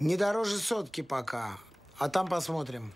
Не дороже сотки пока. А там посмотрим.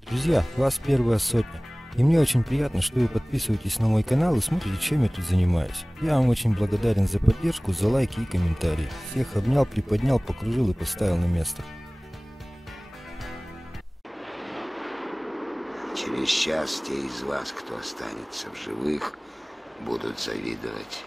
Друзья, вас первая сотня. И мне очень приятно, что вы подписываетесь на мой канал и смотрите, чем я тут занимаюсь. Я вам очень благодарен за поддержку, за лайки и комментарии. Всех обнял, приподнял, покружил и поставил на место. Через час те из вас, кто останется в живых, будут завидовать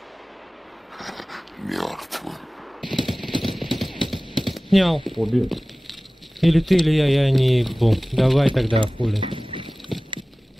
мертвым. Снял. Убил. Или ты, или я, я не бу. Давай тогда, хули.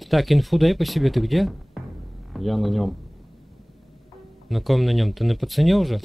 Так, инфу дай по себе, ты где? Я на нем. На ком на нем? Ты на пацане уже?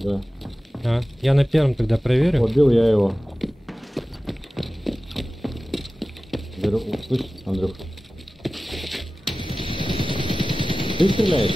Да. А, я на первом тогда проверю. Убил я его. Беру, слышь, Андрюх. Ты стреляешь?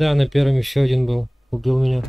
Да, на первом еще один был. Убил меня.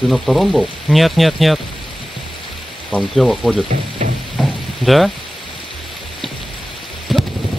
Ты на втором был? Нет, нет, нет. Там тело ходит. Да?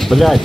Блять!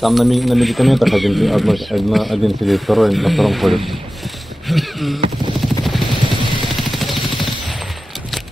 Там на, на медикаментах один, одно, одно- один сидит, второй на втором ходит.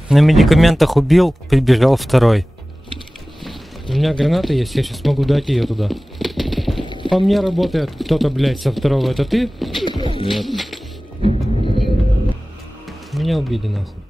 На медикаментах убил, прибежал второй. У меня граната есть, я сейчас могу дать ее туда. По мне работает кто-то, блядь, со второго. Это ты? Нет. Меня убили нахуй.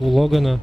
У Логана.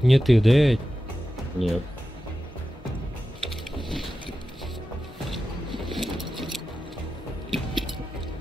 Не ты, да? Нет.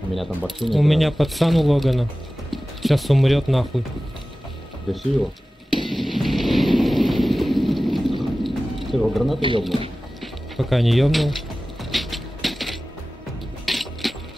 У меня там нет. У меня пацан у Логана. Сейчас умрет нахуй. Гаси его. Ты его гранатой ёбнул? Пока не ёбнул.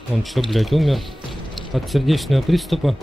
Он что, блядь, умер? От сердечного приступа?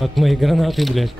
От моей гранаты, блядь.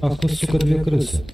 Ах сука, две крысы.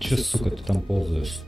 Че, сука, ты там ползаешь?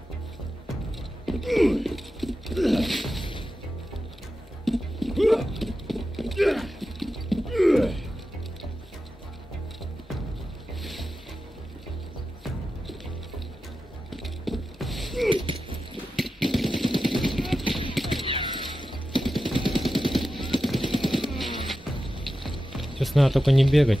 Сейчас надо только не бегать.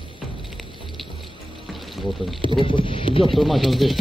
Вот он. Трупы. Ёб твою мать, он здесь.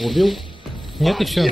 Убил? Нет еще?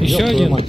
Еще один. мать.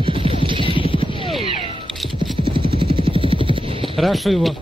Хорошо его.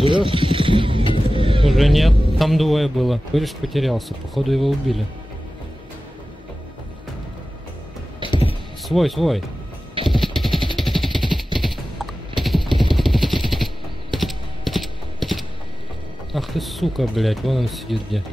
Живешь? Уже нет. Там двое было. Говоришь, потерялся. Походу его убили. Свой, свой. Ах ты сука, блядь, вон он сидит где.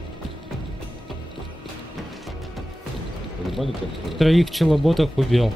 Троих челоботов убил.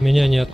Меня нет.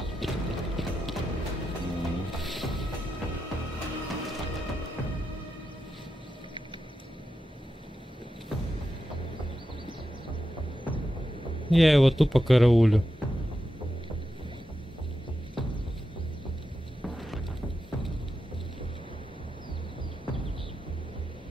Я его тупо караулю.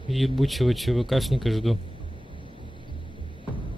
Ебучего ЧВКшника жду.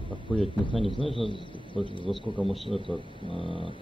Охуеть, механик, знаешь, за, за сколько может это... а,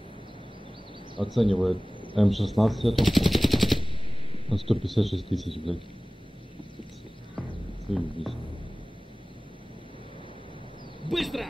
оценивает М16 эту. На 156 тысяч, блядь. Заебись. Быстро!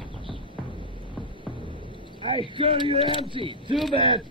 I heard you empty. Too bad.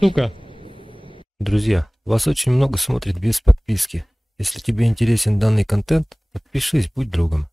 Сука. Друзья, вас очень много смотрит без подписки. Если тебе интересен данный контент, подпишись, будь другом.